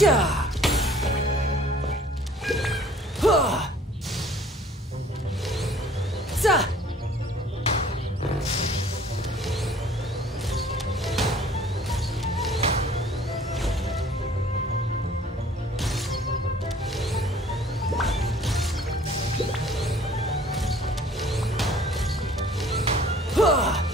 Yeah. Huh.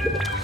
you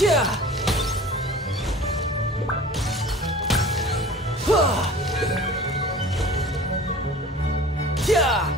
Yeah. Yeah.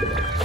What?